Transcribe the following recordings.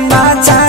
में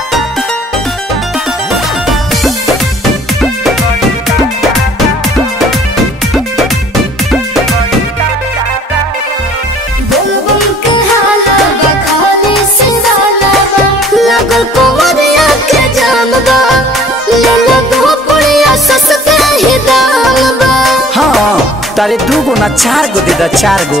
तारे दू गो ना चार गो दे दा चार गो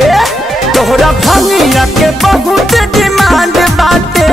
ए तोहरा भंगिया के बहुत डिमांड बाटे।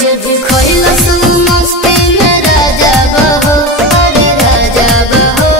जे भी खोइला सुन मस्ती में राजा बहो। अरे राजा बहो।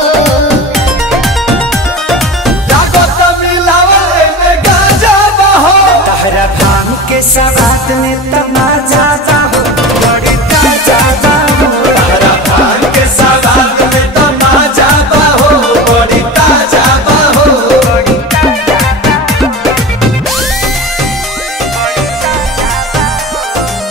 तहरा भाँग के सवाद में तमाचा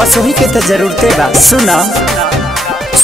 बस वही के तो जरूरते बा सुना।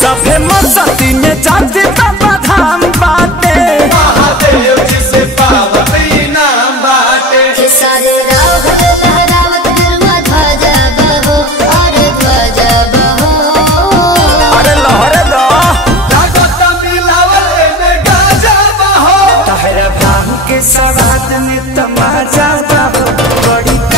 सफे मसती में जाती बाबा धाम बाटे।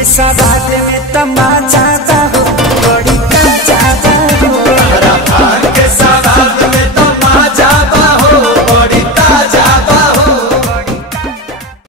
ऐसा बात में तमाचा